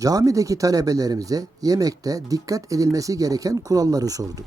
Camideki talebelerimize yemekte dikkat edilmesi gereken kuralları sorduk.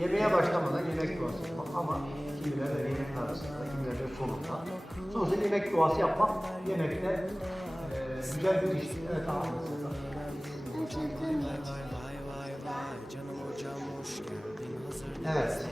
Yemeğe başlamadan yemek duası yapmak ama kimileri de yemeğin arasında, kimileri de sonunda. Sonuçta yemek duası yapmak yemekte e, güzel bir iş. Evet abi. Evet.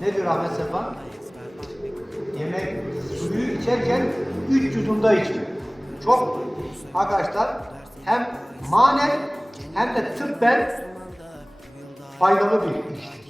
Ne diyor Ahmet Sefa? Yemek suyu içerken üç yudumda içmek. Çok arkadaşlar hem manen hem de tıbben faydalı bir iş.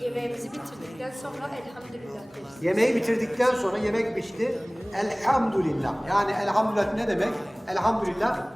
Yemeğimizi bitirdikten sonra elhamdülillah deriz. Yemeği bitirdikten sonra yemek bitti. Elhamdülillah. Yani elhamdülillah ne demek? Elhamdülillah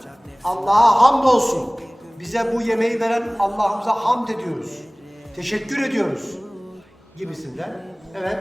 Allah'a hamdolsun. Bize bu yemeği veren Allah'ımıza hamd ediyoruz. Teşekkür ediyoruz. Gibisinden. Evet.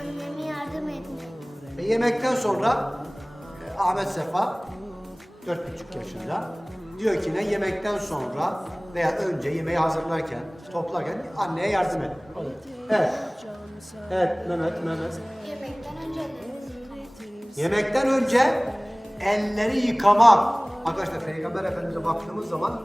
Anneme yardım etmek. Ve yemekten sonra e, Ahmet Sefa 4,5 yaşında diyor ki ne yemekten sonra veya önce yemeği hazırlarken, toplarken anneye yardım edin. Evet. Evet Mehmet, Mehmet. Yemekten önce Yemekten önce elleri yıkamak. Arkadaşlar Peygamber Efendimiz'e baktığımız zaman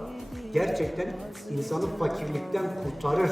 gerçekten insanı fakirlikten kurtarır.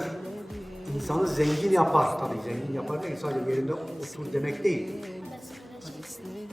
İnsanı zengin yapar. Tabii zengin yapar değil sadece yerinde otur demek değil.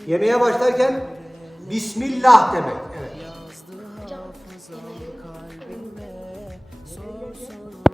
Yemeğe başlarken Bismillah demek. Evet.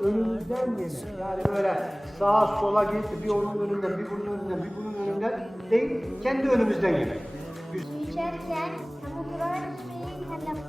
Önümüzden yemek. Yani böyle sağa sola gidip bir onun önünden, bir bunun önünden, bir bunun önünden değil, kendi önümüzden yemek. içerken hem oturarak içmeyi hem de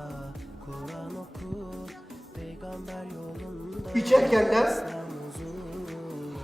İçerken de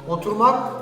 oturmak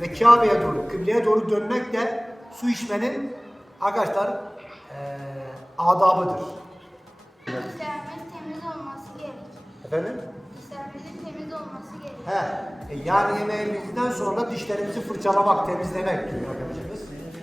ve Kabe'ye doğru, kıbleye doğru dönmek de su içmenin arkadaşlar eee adabıdır. dişlerimin temiz olması gerek. Efendim? Dişlerimizin temiz olması gerek. He. E, yani yemeğimizden sonra dişlerimizi fırçalamak, temizlemek diyor arkadaşımız.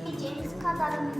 Yiyeceğimiz kadarını.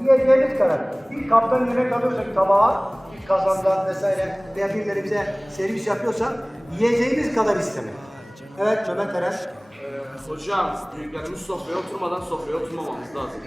Yiyeceğimiz kadar. Bir kaptan yemek alıyorsak tabağa, bir kazandan vesaire veya birileri bize servis yapıyorsa yiyeceğimiz kadar istemek. Evet Mehmet Eren. Ee, hocam, büyüklerimiz sofraya oturmadan sofraya oturmamamız lazım.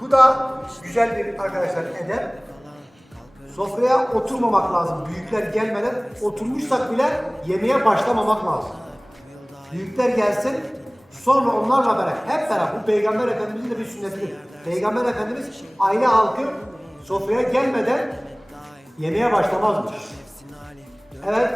Bu da güzel bir arkadaşlar edep. Sofraya oturmamak lazım. Büyükler gelmeden oturmuşsak bile yemeğe başlamamak lazım. Büyükler gelsin sonra onlarla beraber hep beraber bu peygamber efendimizin de bir sünnetidir. Peygamber efendimiz aile halkı sofraya gelmeden yemeğe başlamazmış. Evet.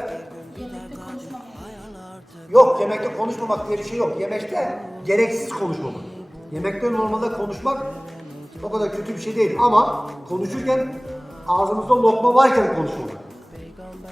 Yok yemekte konuşmamak diye bir şey yok. Yemekte gereksiz konuşmamak. Yemekte normalde konuşmak o kadar kötü bir şey değil ama konuşurken ağzımızda lokma varken konuşmamak.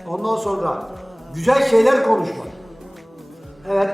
Ondan sonra güzel şeyler konuşmak. Evet.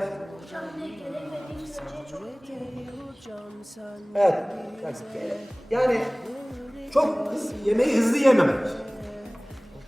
Evet. Yani çok yemeği hızlı yememek.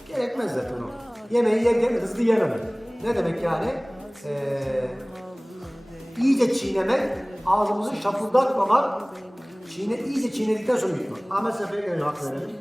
Gerekmez zaten o. Yemeği yerken hızlı yememek. Ne demek yani? Ee, iyice çiğnemek, ağzımızı şapırdatmamak, çiğne, iyice çiğnedikten sonra yutmak. Ahmet Sefa'ya göre hak verelim.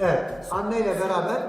Evet, anneyle beraber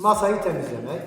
masayı temizlemek.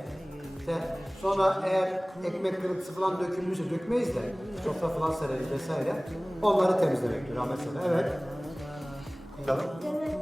İşte sonra eğer ekmek kırıntısı falan dökülmüşse dökmeyiz de sofra falan sereriz vesaire. Onları temizlemek diyor Ahmet. Evet. Bakalım.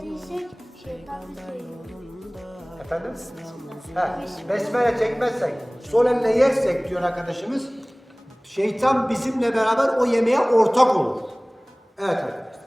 Bizi Efendim? Ha, besmele çekmezsek, sol elle yersek diyor arkadaşımız, şeytan bizimle beraber o yemeğe ortak olur. Evet arkadaşlar.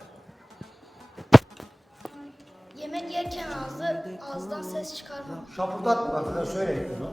Yemek yerken ağzı, ağızdan ses çıkarmamak. Şapurdatma arkadaşlar söyledik bunu.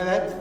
Evet.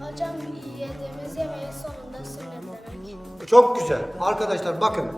Hocam yediğimiz yemeğin sonunda sünnetlemek. Çok güzel. Arkadaşlar bakın.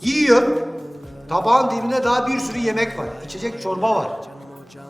Yiyor. Tabağın dibinde daha bir sürü yemek var. İçecek çorba var.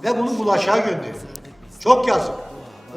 Ve bunu bulaşığa gönderiyor. Çok yazık.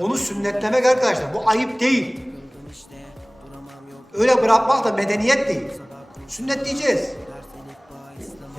Onu sünnetlemek arkadaşlar. Bu ayıp değil. Öyle bırakmak da medeniyet değil. Sünnetleyeceğiz.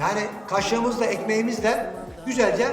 Yani kaşığımızla, ekmeğimizle güzelce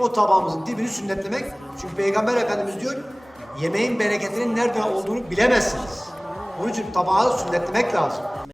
o tabağımızın dibini sünnetlemek. Çünkü Peygamber Efendimiz diyor, yemeğin bereketinin nerede olduğunu bilemezsiniz. Onun için tabağı sünnetlemek lazım.